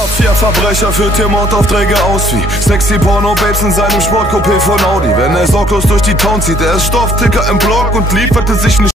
Mafia-Verbrecher führt hier Mordaufträge aus wie Sexy Porno-Babes in seinem Sportcoupé von Audi. Wenn er sorglos durch die Town zieht, er ist Stoffticker im Block und lieferte sich nicht